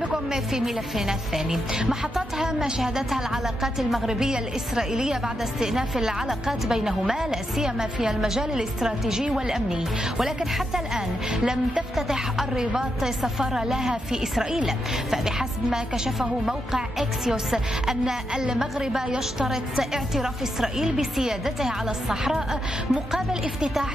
بكم في ملفنا الثاني. محطات هامه شهدتها العلاقات المغربية الإسرائيلية بعد استئناف العلاقات بينهما لا سيما في المجال الاستراتيجي والأمني. ولكن حتى الآن لم تفتتح الرباط سفارة لها في إسرائيل. فبحسب ما كشفه موقع إكسيوس أن المغرب يشترط اعتراف إسرائيل بسيادته على الصحراء مقابل افتتاح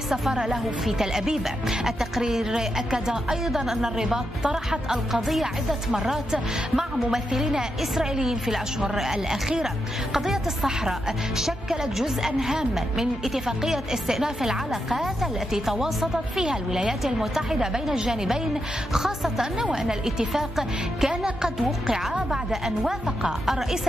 سفارة له في تل أبيب. التقرير أكد أيضا أن الرباط طرحت القضية عدة مرات مع ممثلين إسرائيليين في الأشهر الأخيرة. قضية الصحراء شكلت جزءا هاما من اتفاقية استئناف العلاقات التي تواصلت فيها الولايات المتحدة بين الجانبين خاصة وأن الاتفاق كان قد وقع بعد أن وافق الرئيس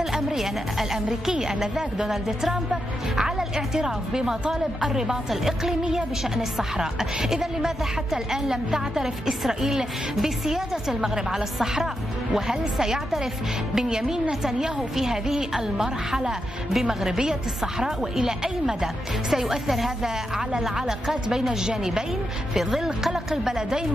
الأمريكي انذاك دونالد ترامب على الاعتراف بمطالب الرباط الإقليمية بشأن الصحراء. اذا لماذا حتى الآن لم تعترف إسرائيل بسيادة المغرب على الصحراء؟ وهل سيعترف بنيامين نتنياهو في هذه المرحلة بمغربية الصحراء وإلى أي مدى؟ سيؤثر هذا على العلاقات بين الجانبين في ظل قلق البلدين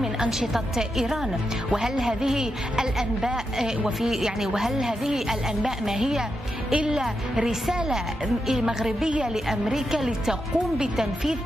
من أنشطة إيران. وهل هذه الأنباء وفي يعني وهل هذه الأنباء ما هي إلا رسالة مغربية لأمريكا لتقوم بتنفيذ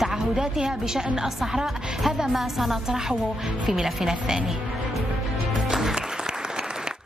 تعهداتها بشأن الصحراء؟ هذا ما سنطرحه في ملفنا الثاني.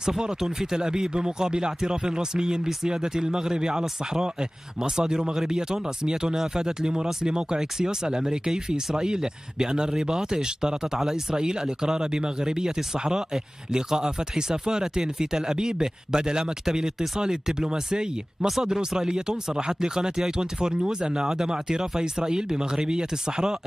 سفارة في تل أبيب مقابل اعتراف رسمي بسيادة المغرب على الصحراء. مصادر مغربية رسمية أفادت لمراسل موقع إكسيوس الأمريكي في إسرائيل بأن الرباط اشترطت على إسرائيل الإقرار بمغربية الصحراء لقاء فتح سفارة في تل أبيب بدل مكتب الاتصال الدبلوماسي. مصادر إسرائيلية صرحت لقناة آي 24 نيوز أن عدم اعتراف إسرائيل بمغربية الصحراء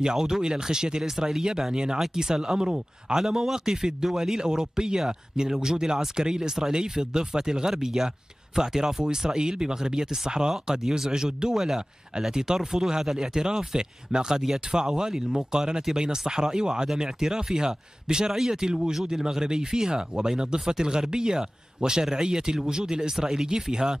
يعود إلى الخشية الإسرائيلية بأن ينعكس الأمر على مواقف الدول الأوروبية من الوجود العسكري الإسرائيلي في الضفة الغربية. فاعتراف إسرائيل بمغربية الصحراء قد يزعج الدول التي ترفض هذا الاعتراف ما قد يدفعها للمقارنة بين الصحراء وعدم اعترافها بشرعية الوجود المغربي فيها وبين الضفة الغربية وشرعية الوجود الإسرائيلي فيها.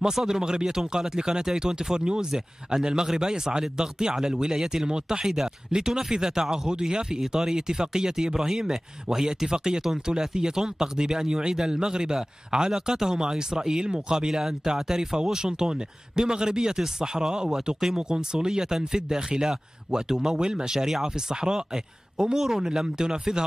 مصادر مغربية قالت لقناة آي 24 نيوز أن المغرب يسعى للضغط على الولايات المتحدة لتنفذ تعهدها في إطار اتفاقية إبراهيم وهي اتفاقية ثلاثية تقضي بأن يعيد المغرب علاقته مع إسرائيل مقابل أن تعترف واشنطن بمغربية الصحراء وتقيم قنصلية في الداخلة وتمول مشاريع في الصحراء. أمور لم تنفذها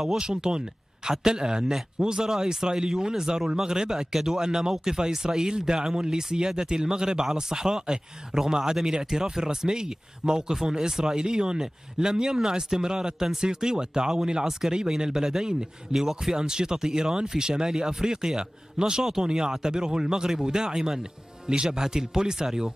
واشنطن. حتى الآن. وزراء إسرائيليون زاروا المغرب أكدوا أن موقف إسرائيل داعم لسيادة المغرب على الصحراء رغم عدم الاعتراف الرسمي. موقف إسرائيلي لم يمنع استمرار التنسيق والتعاون العسكري بين البلدين لوقف أنشطة إيران في شمال أفريقيا. نشاط يعتبره المغرب داعما لجبهة البوليساريو.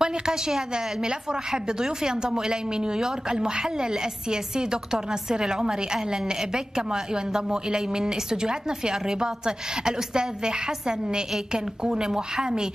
ونقاش هذا الملف أرحب بضيوفي ينضم إلي من نيويورك المحلل السياسي دكتور نصير العمري. أهلا بك كما ينضم إلي من استديوهاتنا في الرباط الأستاذ حسن كنكون محامي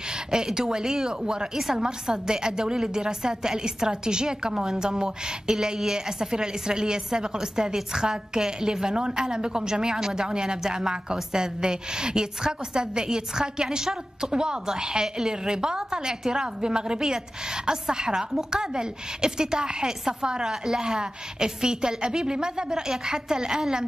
دولي ورئيس المرصد الدولي للدراسات الاستراتيجية كما ينضم إلي السفير الإسرائيلي السابق الأستاذ يتسخاك ليفانون. أهلا بكم جميعا ودعوني أن أبدأ معك أستاذ يتسخاك. أستاذ يتسخاك يعني شرط واضح للرباط الاعتراف بمغربيه الصحراء مقابل افتتاح سفارة لها في تل أبيب. لماذا برأيك حتى الآن لم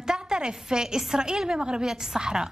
تعترف إسرائيل بمغربية الصحراء؟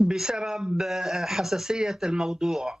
بسبب حساسية الموضوع.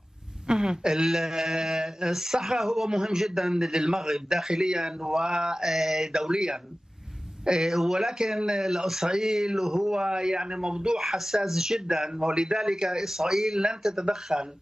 الصحراء هو مهم جدا للمغرب داخليا ودوليا. ولكن لاسرائيل هو يعني موضوع حساس جدا ولذلك إسرائيل لن تتدخل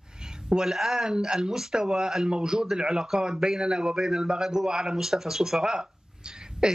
والآن المستوى الموجود العلاقات بيننا وبين المغرب هو على مستوى سفراء.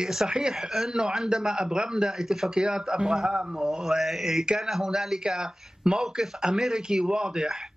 صحيح أنه عندما أبرمنا اتفاقيات أبراهام كان هنالك موقف أمريكي واضح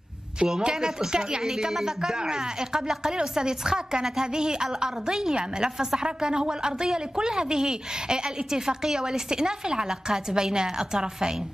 كانت. يعني كما ذكرنا قبل قليل أستاذ يسخاك كانت هذه الأرضية ملف الصحراء كان هو الأرضية لكل هذه الاتفاقية والاستئناف العلاقات بين الطرفين.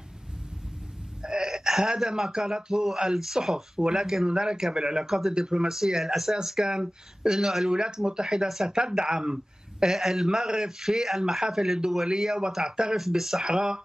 هذا ما قالته الصحف ولكن هنالك بالعلاقات الدبلوماسية الأساس كان إنه الولايات المتحدة ستدعم المغرب في المحافل الدولية وتعترف بالصحراء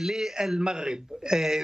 للمغرب.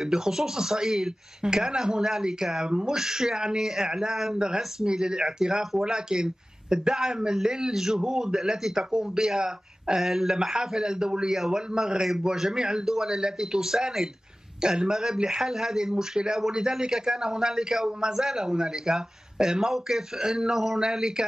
بخصوص اسرائيل كان هنالك مش يعني إعلان رسمي للاعتراف ولكن دعم للجهود التي تقوم بها المحافل الدولية والمغرب وجميع الدول التي تساند المغرب لحل هذه المشكلة ولذلك كان هنالك وما زال هنالك موقف انه هنالك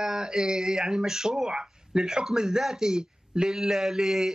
يعني مشروع للحكم الذاتي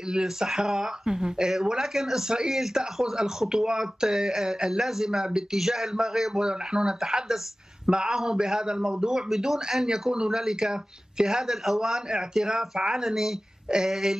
للصحراء ولكن إسرائيل تأخذ الخطوات اللازمة باتجاه المغرب ونحن نتحدث معهم بهذا الموضوع بدون أن يكون هنالك في هذا الأوان اعتراف علني آه،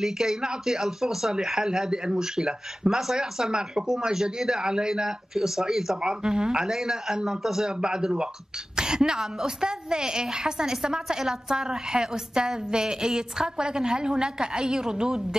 لكي نعطي الفرصة لحل هذه المشكلة، ما سيحصل مع الحكومة الجديده علينا في إسرائيل طبعا علينا أن ننتظر بعد الوقت. نعم أستاذ حسن استمعت إلى طرح أستاذ يتسخاك ولكن هل هناك أي ردود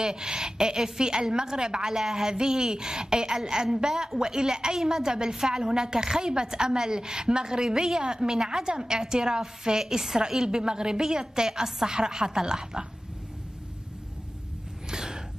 آه، في المغرب على هذه آه، الأنباء وإلى أي مدى بالفعل هناك خيبة أمل مغربية من عدم اعتراف إسرائيل بمغربية الصحراء حتى اللحظة؟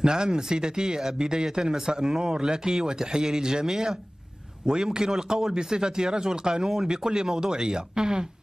نعم سيدتي بداية مساء النور لك وتحية للجميع. ويمكن القول بصفة رجل قانون بكل موضوعية.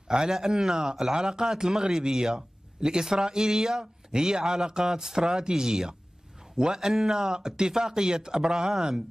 على أن العلاقات المغربية الإسرائيلية هي علاقات استراتيجية. وأن اتفاقية أبراهام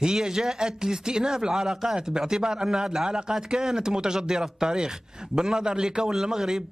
هي جاءت لاستئناف العلاقات باعتبار أن هذه العلاقات كانت متجدرة في التاريخ بالنظر لكون المغرب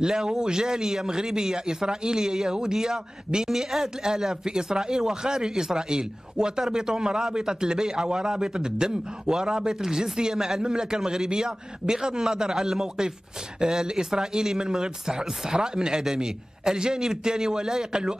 له جالية مغربية إسرائيلية يهودية بمئات الآلاف في إسرائيل وخارج إسرائيل وتربطهم رابطة البيعة ورابطة الدم ورابطة الجنسية مع المملكة المغربية بغض النظر عن الموقف آه، الإسرائيلي من مغرب الصحراء من عدمه. الجانب الثاني ولا يقل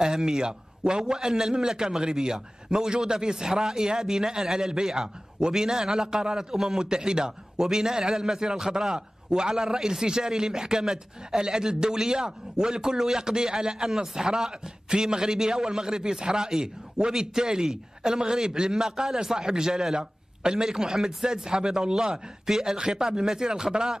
أهمية وهو أن المملكة المغربية موجودة في صحرائها بناء على البيعة وبناء على قرارات الأمم المتحدة وبناء على المسيرة الخضراء. وعلى الرأي الاستشاري لمحكمة العدل الدولية والكل يقضي على أن الصحراء في مغربها والمغرب في صحرائه. وبالتالي المغرب لما قال صاحب الجلالة الملك محمد السادس حفظه الله في الخطاب المسيرة الخضراء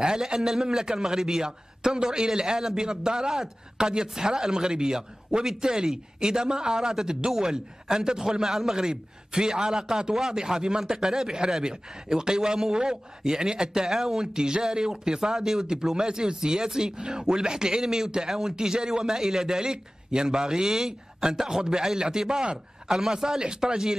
على أن المملكة المغربية تنظر إلى العالم بنظارات قضية الصحراء المغربية. وبالتالي إذا ما أرادت الدول أن تدخل مع المغرب في علاقات واضحة في منطقة رابح رابح وقوامه يعني التعاون التجاري والاقتصادي والدبلوماسي والسياسي والبحث العلمي والتعاون التجاري وما إلى ذلك ينبغي أن تأخذ بعين الاعتبار المصالح الاستراتيجية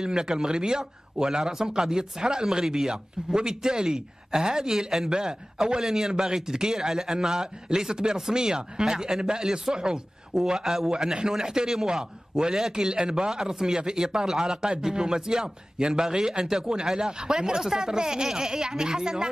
للمملكة المغربية وعلى رأسهم قضية الصحراء المغربية. وبالتالي هذه الأنباء أولا ينبغي التذكير على أنها ليست برسمية. نعم. هذه أنباء للصحف ونحن نحترمها. ولكن الأنباء الرسمية في إطار العلاقات الدبلوماسية ينبغي أن تكون على ولكن أستاذ يعني حسن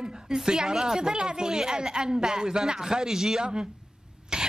يعني في ظل هذه الأنباء. ووزارة نعم. الخارجيه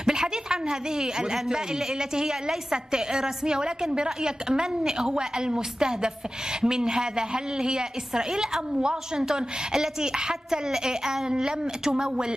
بالحديث عن هذه الأنباء التي هي ليست رسمية ولكن برأيك من هو المستهدف من هذا؟ هل هي إسرائيل أم واشنطن التي حتى الآن لم تمول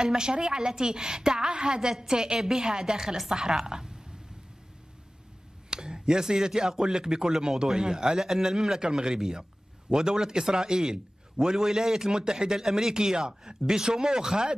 المشاريع التي تعهدت بها داخل الصحراء؟ يا سيدتي أقول لك بكل موضوعية على أن المملكة المغربية ودولة إسرائيل والولايات المتحدة الأمريكية بشموخ هذه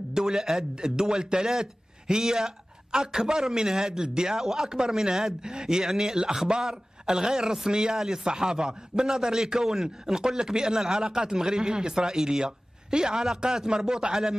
الدول الثلاث هي أكبر من هذا الادعاء وأكبر من هذا يعني الأخبار الغير رسمية للصحافة. بالنظر لكون نقول لك بأن العلاقات المغربية الإسرائيلية هي علاقات مربوطة على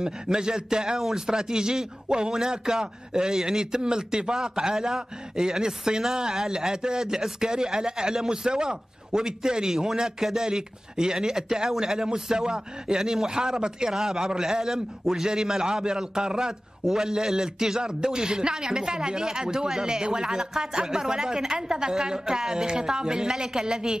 مجال التعاون الاستراتيجي وهناك آه، يعني تم الاتفاق على يعني الصناعة العتاد العسكري على أعلى مستوى. وبالتالي هناك كذلك يعني التعاون على مستوى يعني محاربة الإرهاب عبر العالم والجريمة العابرة للقارات والتجار الدولي في نعم يعني بالفعل هذه الدول والعلاقات أكبر ولكن أنت ذكرت آه، بخطاب يعني الملك الذي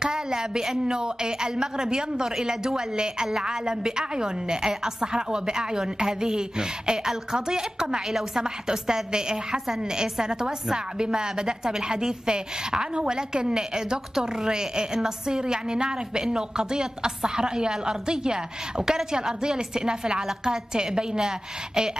قال بأنه المغرب ينظر إلى دول العالم بأعين الصحراء وبأعين هذه نعم. القضية ابقى معي لو سمحت أستاذ حسن سنتوسع نعم. بما بدأت بالحديث عنه ولكن دكتور النصير يعني نعرف بأنه قضية الصحراء هي الأرضية وكانت هي الأرضية لاستئناف العلاقات بين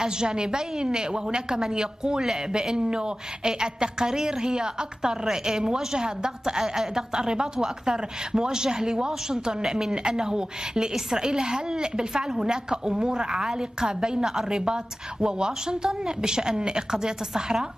الجانبين وهناك من يقول بأنه التقارير هي أكثر موجهة ضغط ضغط الرباط هو أكثر موجه لواشنطن من أنه لإسرائيل هل بالفعل هناك أمور عالقة بين الرباط وواشنطن بشأن قضية الصحراء؟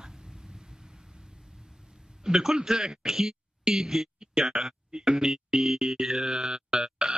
بكل تأكيد يعني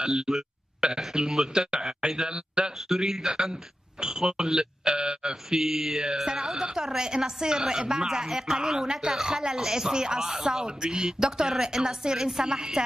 الولايات المتحدة لا تريد أن ندخل آه، في آه، سنعود دكتور نصير مع- بعد قليل هناك خلل في الصوت. دكتور نصير في- سمحت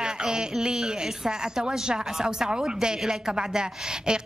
لي سأتوجه أو سأعود الغربية. إليك بعد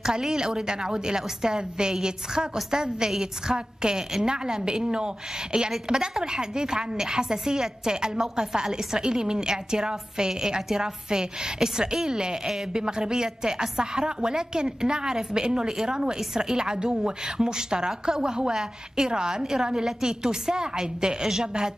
قليل. أريد أن أعود إلى أستاذ يتسخاك. أستاذ يتسخاك نعلم بأنه يعني بدأت بالحديث عن حساسية الموقف الإسرائيلي من اعتراف اعتراف إسرائيل بمغربية الصحراء. ولكن نعرف بأنه لإيران وإسرائيل عدو مشترك وهو إيران إيران التي تساعد جبهة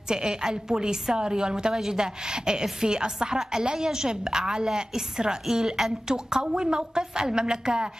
البوليساريو المتواجدة في الصحراء لا يجب على إسرائيل أن تقوي موقف المملكة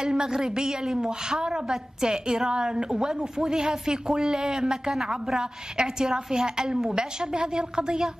المغربية لمحاربة إيران ونفوذها في كل مكان عبر اعترافها المباشر بهذه القضية؟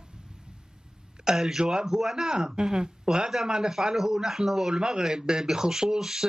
الجواب هو نعم. وهذا ما نفعله نحن والمغرب بخصوص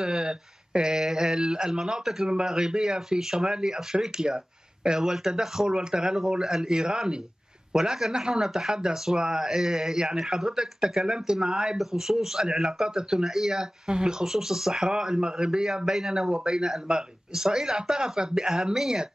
المناطق المغربية في شمال أفريقيا آه، والتدخل والتغلغل الإيراني ولكن نحن نتحدث ويعني حضرتك تكلمت معي بخصوص العلاقات الثنائية مهم. بخصوص الصحراء المغربية بيننا وبين المغرب إسرائيل اعترفت بأهمية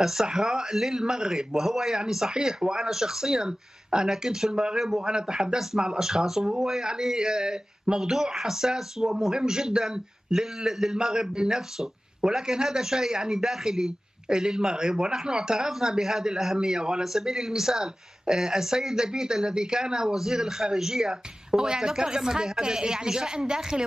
الصحراء للمغرب وهو يعني صحيح. وأنا شخصيا أنا كنت في المغرب وأنا تحدثت مع الأشخاص وهو يعني آه، موضوع حساس ومهم جدا لل- للمغرب نفسه. ولكن هذا شيء يعني داخلي. للمغرب. ونحن اعترفنا بهذه الأهمية. وعلى سبيل المثال آه، السيد لبيد الذي كان وزير الخارجية هو يعني دكتور إسحاق يعني. شأن داخلي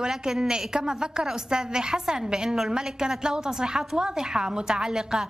ولكن كما ذكر أستاذ حسن بأنه الملك كانت له تصريحات واضحة متعلقة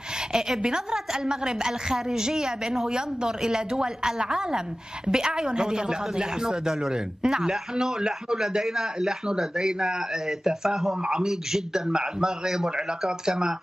بنظرة المغرب الخارجية بأنه ينظر إلى دول العالم بأعين هذه لا، القضية لورين. نعم. نحن نحن لدينا نحن لدينا آه، تفاهم عميق جدا مع المغرب والعلاقات كما آه،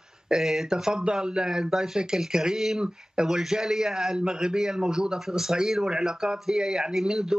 تفضل ضيفك الكريم والجالية المغربية الموجودة في إسرائيل والعلاقات هي يعني منذ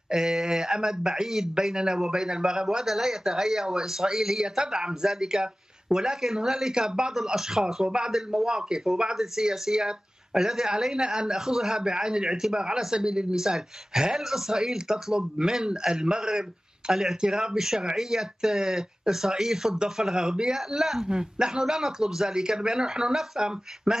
آه، أمد بعيد بيننا وبين المغرب وهذا لا يتغير وإسرائيل هي تدعم ذلك ولكن هنالك بعض الأشخاص وبعض المواقف وبعض السياسيات التي علينا أن نأخذها بعين الاعتبار على سبيل المثال. هل إسرائيل تطلب من المغرب الاعتراف بشرعية آه، اسرائيل في الضفة الغربية؟ لا. نحن لا نطلب ذلك لأنه نحن نفهم ما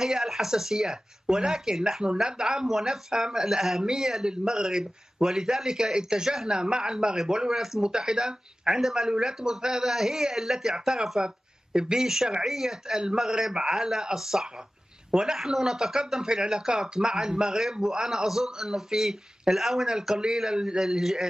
هي الحساسيات. ولكن نحن ندعم ونفهم الأهمية للمغرب. ولذلك اتجهنا مع المغرب والولايات المتحدة عندما الولايات المتحدة هي التي اعترفت بشرعية المغرب على الصحراء. ونحن نتقدم في العلاقات مع المغرب وأنا أظن أنه في الآونة القليلة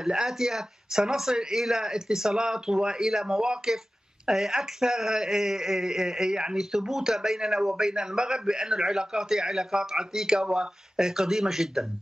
الآتية سنصل إلى اتصالات وإلى مواقف أكثر يعني ثبوتا بيننا وبين المغرب بأن العلاقات هي علاقات عتيقة وقديمة جدا.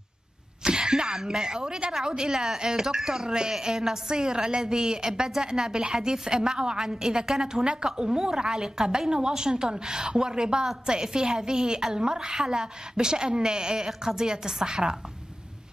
نعم أريد أن أعود إلى دكتور نصير الذي بدأنا بالحديث معه عن إذا كانت هناك أمور عالقة بين واشنطن والرباط في هذه المرحلة بشأن قضية الصحراء.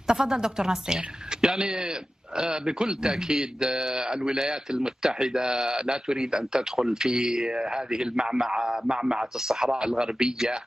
تفضل دكتور نصير. يعني آه، بكل تأكيد آه، الولايات المتحدة لا تريد أن تدخل في هذه المعمعة معمعة الصحراء الغربية.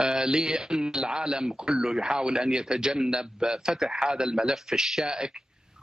آه، لأن العالم كله يحاول أن يتجنب فتح هذا الملف الشائك.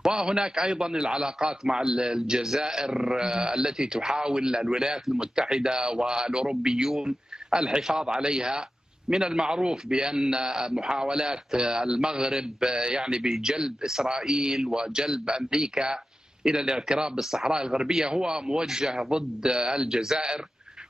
وهناك أيضا العلاقات مع الجزائر آه، التي تحاول الولايات المتحدة والأوروبيون الحفاظ عليها. من المعروف بأن محاولات المغرب يعني بجلب إسرائيل وجلب أمريكا إلى الاعتراف بالصحراء الغربية هو موجه ضد الجزائر.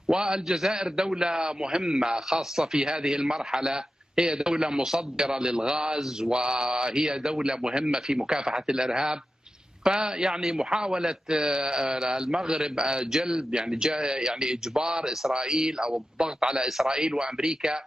والجزائر دولة مهمة خاصة في هذه المرحلة. هي دولة مصدرة للغاز وهي دولة مهمة في مكافحة الإرهاب. فيعني محاولة المغرب جلب يعني يعني إجبار إسرائيل أو الضغط على إسرائيل وأمريكا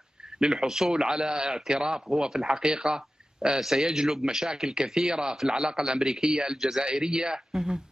للحصول على اعتراف هو في الحقيقة سيجلب مشاكل كثيرة في العلاقة الأمريكية الجزائرية.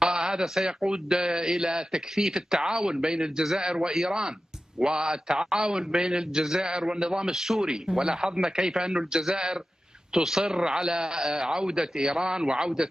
هذا سيقود إلى تكثيف التعاون بين الجزائر وإيران والتعاون بين الجزائر والنظام السوري. ولاحظنا كيف أن الجزائر تصر على عودة إيران وعودة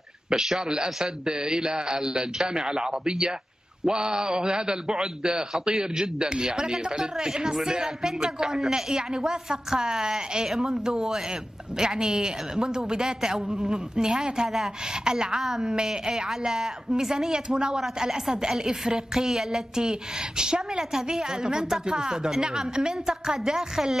بشار الأسد إلى الجامعة العربية. وهذا البعد خطير جدا يعني. ولكن دكتور نصير البنتاغون يعني وافق آه، منذ آه، يعني منذ بداية أو نهاية هذا العام آه، على ميزانية مناورة الأسد الافريقيه التي شملت هذه المنطقة. نعم منطقة داخل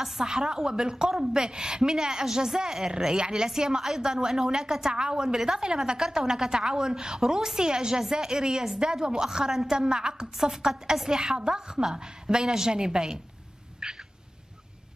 الصحراء وبالقرب من الجزائر. يعني لا سيما أيضا وأن هناك تعاون بالإضافة إلى ما ذكرت هناك تعاون روسي جزائري يزداد ومؤخرا مؤخرا تم عقد صفقة أسلحة ضخمة بين الجانبين.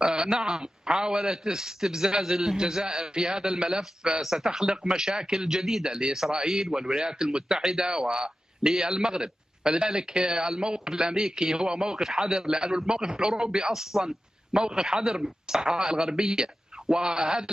آه نعم محاولة استفزاز الجزائر في هذا الملف. آه، ستخلق مشاكل جديدة لإسرائيل والولايات المتحدة وللمغرب. فلذلك آه، الموقف الأمريكي هو موقف حذر لأن الموقف الأوروبي أصلا موقف حذر من الصحراء الغربية. وهذا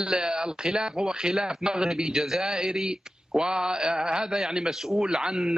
الخلاف هو خلاف مغربي جزائري وهذا يعني مسؤول عن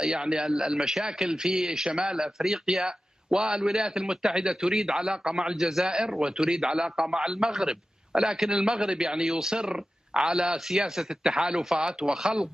يعني المشاكل في شمال أفريقيا والولايات المتحدة تريد علاقة مع الجزائر وتريد علاقة مع المغرب. ولكن المغرب يعني يصر على سياسة التحالفات وخلق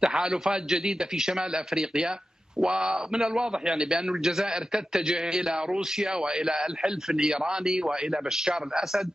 تحالفات جديدة في شمال أفريقيا. ومن الواضح يعني بأن الجزائر تتجه إلى روسيا وإلى الحلف الإيراني وإلى بشار الأسد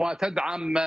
وتدعم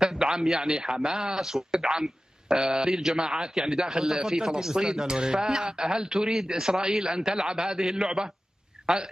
تدعم يعني حماس وتدعم آه، هذه الجماعات يعني داخل في فلسطين. فهل تريد إسرائيل أن تلعب هذه اللعبة؟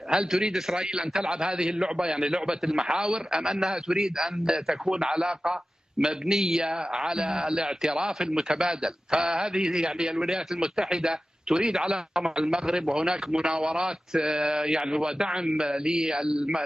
هل تريد إسرائيل أن تلعب هذه اللعبة يعني لعبة المحاور أم أنها تريد أن تكون علاقة مبنية على الاعتراف المتبادل؟ فهذه يعني الولايات المتحدة تريد علاقه مع المغرب وهناك مناورات آه، يعني ودعم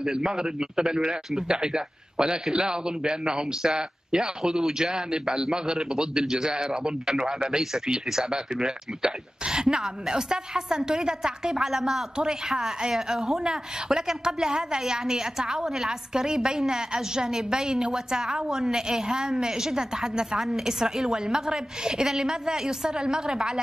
للمغرب من قبل الولايات المتحدة ولكن لا أظن بأنهم س ياخذ جانب المغرب ضد الجزائر. اظن انه هذا ليس في حسابات الولايات المتحدة. نعم. أستاذ حسن تريد التعقيب على ما طرح آه، هنا. ولكن قبل هذا يعني التعاون العسكري بين الجانبين هو تعاون هام جدا. تحدث عن إسرائيل والمغرب، اذا لماذا يصر المغرب على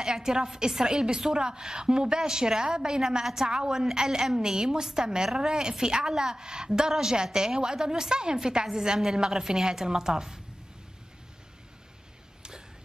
اعتراف إسرائيل بصورة مباشرة بينما التعاون الأمني مستمر في أعلى درجاته؟ وأيضا يساهم في تعزيز أمن المغرب في نهاية المطاف؟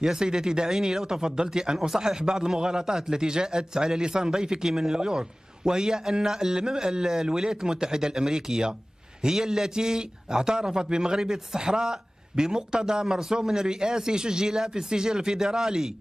يا سيدتي دعيني لو تفضلت أن أصحح بعض المغالطات التي جاءت على لسان ضيفك من نيويورك وهي أن الولايات المتحدة الأمريكية هي التي اعترفت بمغربية الصحراء بمقتضى مرسوم رئاسي سجل في السجل الفيدرالي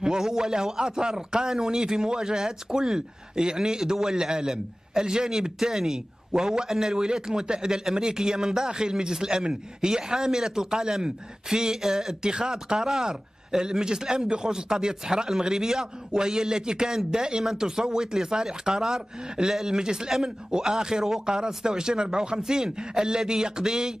وهو له أثر قانوني في مواجهة كل يعني دول العالم. الجانب الثاني وهو أن الولايات المتحدة الأمريكية من داخل مجلس الأمن هي حاملة القلم في آه، اتخاذ قرار مجلس الأمن بخصوص قضية الصحراء المغربية وهي التي كانت دائما تصوت لصالح قرار المجلس الأمن وآخره قرار 2654 الذي يقضي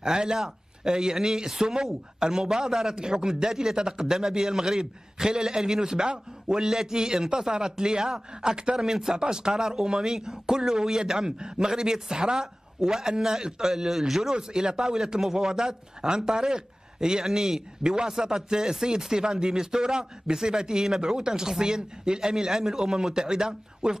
على آه، يعني سمو المبادرة الحكم الذاتي التي تقدم بها المغرب خلال 2007 والتي انتصرت لها أكثر من 19 قرار أممي كله يدعم مغربية الصحراء وأن الجلوس إلى طاولة المفاوضات عن طريق يعني بواسطة السيد ستيفان دي ميستورا بصفته مبعوثا شخصيا للأمين العام للأمم المتحدة وفق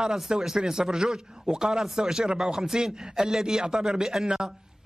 قرار 26 صفر جوج وقرار 26 54 الذي يعتبر بأن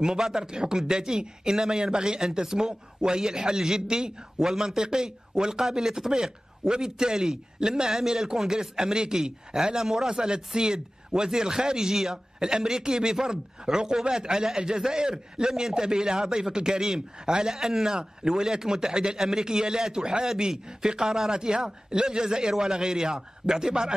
مبادرة الحكم الذاتي إنما ينبغي أن تسمو وهي الحل الجدي والمنطقي والقابل للتطبيق. وبالتالي لما عمل الكونغرس الأمريكي على مراسلة السيد وزير الخارجية الأمريكي بفرض عقوبات على الجزائر لم ينتبه لها ضيفك الكريم على أن الولايات المتحدة الأمريكية لا تحابي في قراراتها لا الجزائر ولا غيرها باعتبار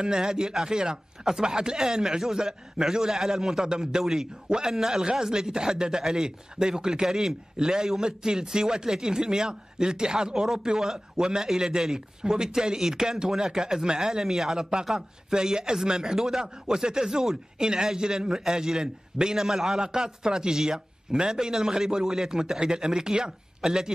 أن هذه الأخيرة أصبحت الآن معجوزة معجولة على المنتظم الدولي وأن الغاز الذي تحدث عليه ضيفك الكريم لا يمثل سوى 30% للاتحاد الأوروبي وما إلى ذلك. وبالتالي إذ كانت هناك أزمة عالمية على الطاقة فهي أزمة محدودة وستزول إن عاجلا آجلا بينما العلاقات الاستراتيجية ما بين المغرب والولايات المتحدة الأمريكية التي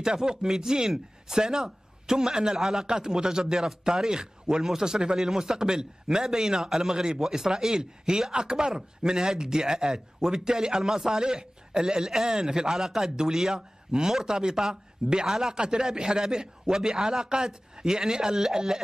تفوق 200 سنة ثم أن العلاقات المتجذرة في التاريخ والمستشرفة للمستقبل ما بين المغرب وإسرائيل هي أكبر من هذه الادعاءات وبالتالي المصالح الآن في العلاقات الدولية مرتبطة بعلاقة رابح رابح وبعلاقات يعني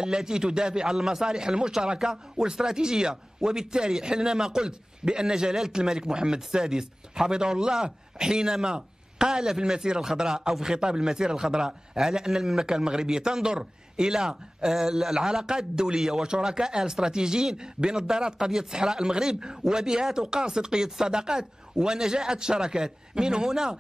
التي تدافع عن المصالح المشتركة والاستراتيجية. وبالتالي حينما قلت بأن جلالة الملك محمد السادس حفظه الله حينما قال في المسيرة الخضراء أو في خطاب المسيرة الخضراء على أن المملكة المغربية تنظر إلى آه، العلاقات الدولية وشركائها الاستراتيجيين بنظارات قضية صحراء المغرب وبها تقاس صدقية الصداقات ونجاعة الشراكات من هنا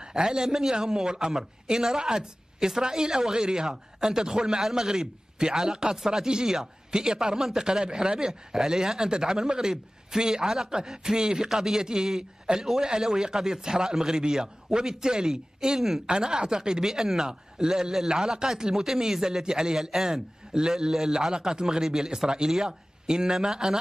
على من يهمه الأمر. إن رأت إسرائيل أو غيرها أن تدخل مع المغرب في علاقات استراتيجية في إطار منطقة رابح رابح عليها أن تدعم المغرب في علاقة في في قضيته الأولى ألا وهي قضية الصحراء المغربية. وبالتالي إن أنا أعتقد بأن العلاقات المتميزة التي عليها الآن العلاقات المغربية الإسرائيلية إنما أنا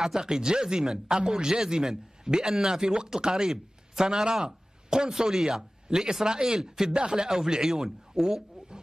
أعتقد جازما أقول جازما بأن في الوقت القريب سنرى قنصلية لإسرائيل في الداخل أو في العيون.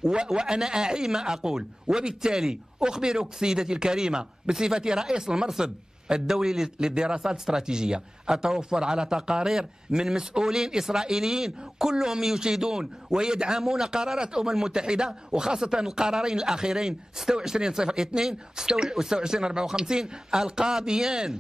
وأنا أعي ما أقول. وبالتالي أخبرك سيدتي الكريمة بصفتي رئيس المرصد الدولي للدراسات الاستراتيجية. أتوفر على تقارير من مسؤولين إسرائيليين كلهم يشيدون ويدعمون قرارات الأمم المتحدة وخاصة القرارين الأخيرين 2602 2654 القاضيان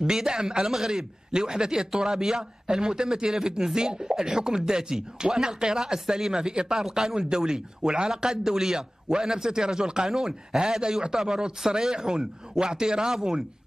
بدعم المغرب لوحدته الترابية المتمثلة في تنزيل الحكم الذاتي وأن نعم. القراءة السليمة في إطار القانون الدولي والعلاقات الدولية وأنا بصفتي رجل قانون هذا يعتبر تصريح واعتراف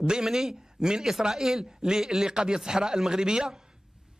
ضمني من إسرائيل لقضية الصحراء المغربية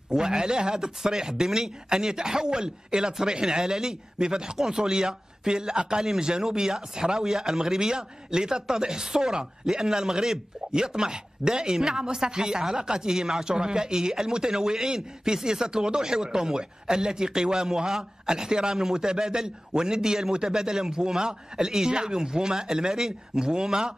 وعلى هذا التصريح الضمني أن يتحول إلى تصريح علني بفتح قنصلية في الأقاليم الجنوبية الصحراوية المغربية لتتضح الصورة لأن المغرب يطمح دائما نعم أستاذ في علاقته مع شركائه المتنوعين في سياسة الوضوح والطموح التي قوامها الاحترام المتبادل والندية المتبادلة مفهومها الإيجابي نعم. مفهومها المرن مفهومها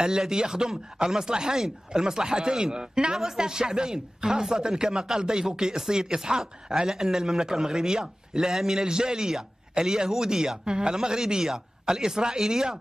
الذي يخدم المصلحين المصلحتين آه. نعم والشعبين خاصة كما قال ضيفك السيد إسحاق على أن المملكة المغربية لها من الجالية اليهودية المغربية الإسرائيلية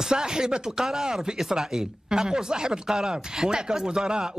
صاحبة القرار في إسرائيل. أقول صاحبة القرار. هناك طيب وزراء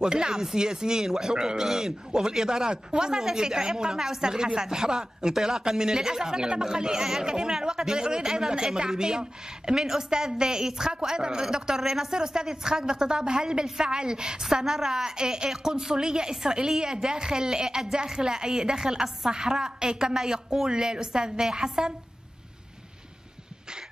وفاعلين نعم. سياسيين وحقوقيين وفي الإدارات. وصلت الفكرة ابقى مع أستاذ حسن. الصحراء انطلاقا من للأسف لم نتبقى لي الكثير من الوقت أريد أيضا التعقيب من أستاذ إسحاق وأيضا آه. دكتور نصير. أستاذ إسحاق باقتضاب هل بالفعل سنرى آه، آه، قنصلية إسرائيلية داخل الداخل أي داخل الصحراء كما يقول الأستاذ حسن؟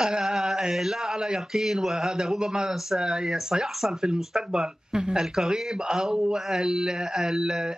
أنا آه، لا على يقين وهذا ربما سيحصل في المستقبل القريب أو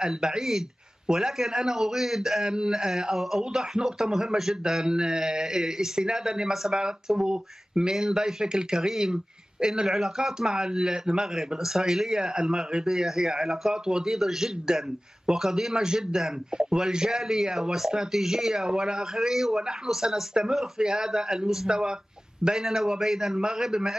البعيد. ولكن أنا أريد أن آه، أوضح نقطة مهمة جدا آه، استنادا لما سمعته من ضيفك الكريم. إن العلاقات مع المغرب الإسرائيلية المغربية هي علاقات وطيده جدا وقديمة جدا والجالية واستراتيجية وإلى آخره ونحن سنستمر في هذا المستوى بيننا وبين المغرب بما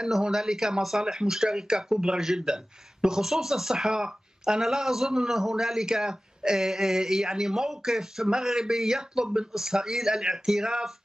أن هنالك مصالح مشتركة كبرى جدا. بخصوص الصحراء أنا لا أظن أن هنالك آه، آه، يعني موقف مغربي يطلب من إسرائيل الاعتراف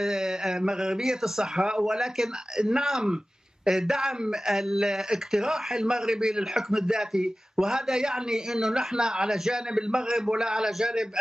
بمغربية الصحراء ولكن نعم دعم الاقتراح المغربي للحكم الذاتي. وهذا يعني إنه نحن على جانب المغرب ولا على جانب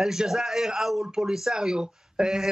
الجزائر أو البوليساريو.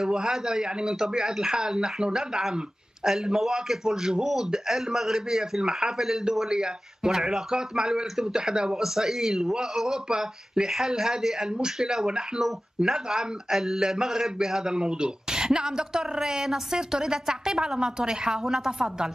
وهذا يعني من طبيعة الحال نحن ندعم المواقف والجهود المغربية في المحافل الدولية والعلاقات مع الولايات المتحدة وإسرائيل وأوروبا لحل هذه المشكلة ونحن ندعم المغرب بهذا الموضوع. نعم دكتور نصير تريد التعقيب على ما طرح هنا تفضل.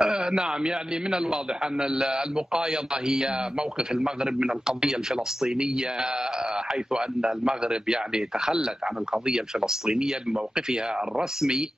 آه، نعم يعني من الواضح أن المقايضة هي موقف المغرب من القضية الفلسطينية آه، حيث أن المغرب يعني تخلت عن القضية الفلسطينية بموقفها الرسمي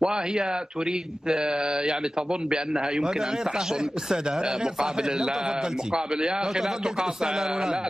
وهي تريد آه، يعني تظن بأنها يمكن أن تحصل مقابل مقابل يا أخي لا تقاطع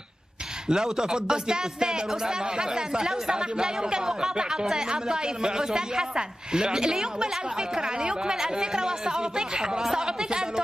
لو تفضلت أستاذ أستاذ حسن لو سمحت لا يمكن مقاطعة الضيف أستاذ حسن ليكمل الفكرة ليكمل الفكرة وسأعطيك سأعطيك أن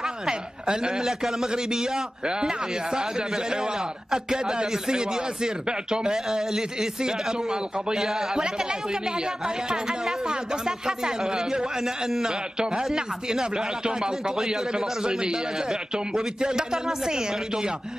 المملكة المغربية. نعم. صاحب الجلالة. أكد للسيد ياسر بعتم آه، آه، للسيد ابو القضية آه، ولكن لا يمكن بهذه الطريقة أن نفهم. أستاذ حسن. وأنا أن هذا الاستئناف بعتم القضية الفلسطينية. بعتم وبالتالي دكتور نصير.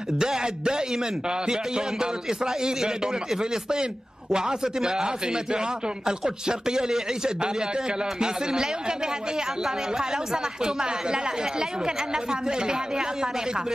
داعت دائما في قيام دولة إسرائيل إلى دولة فلسطين. وعاصمة عاصمتها القدس الشرقية ليعيش الدولتان في سلم لا يمكن بهذه الطريقة لو سمحتما لا لا لا يمكن أن نفهم بهذه الطريقة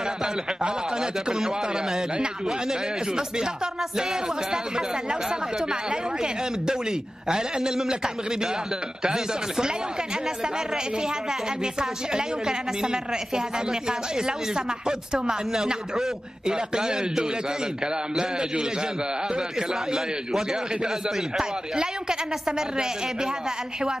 على قناتكم المحترمة هذه نعم وأنا دكتور نصير وأستاذ حسن لو سمحتما لا يمكن الدولي على أن المملكة المغربية لا يمكن أن نستمر في هذا النقاش لا يمكن أن نستمر في هذا النقاش لو سمحتما أنه نعم. يدعو إلى قيام دولتين هذا الكلام لا يجوز هذا هذا الكلام لا يجوز. يا أخي طيب لا يمكن أن نستمر بهذا الحوار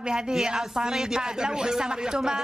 بهذه الطريقة لو سمحتما.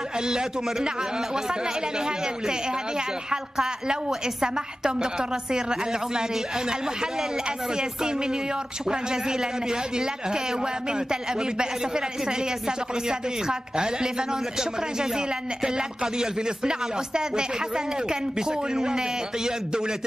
نعم وصلنا إلى نهاية هذه الحلقة. لو سمحتم دكتور نصير العمري المحلل السياسي من نيويورك. شكرا جزيلا لك ومن تل أبيب السفير الإسرائيلي السابق الأستاذ إسحاق. ليفانون شكرا جزيلا لك. نعم أستاذ حسن كنكون.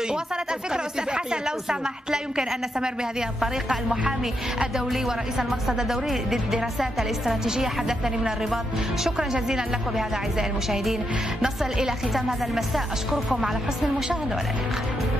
وصلت الفكرة أستاذ حسن لو سمحت لا يمكن أن نستمر بهذه الطريقة المحامي الدولي ورئيس المقصد الدولي للدراسات الاستراتيجية حدثني من الرباط. شكرا جزيلا لك وبهذا أعزائي المشاهدين. نصل إلى ختام هذا المساء. أشكركم على حسن المشاهدة والى اللقاء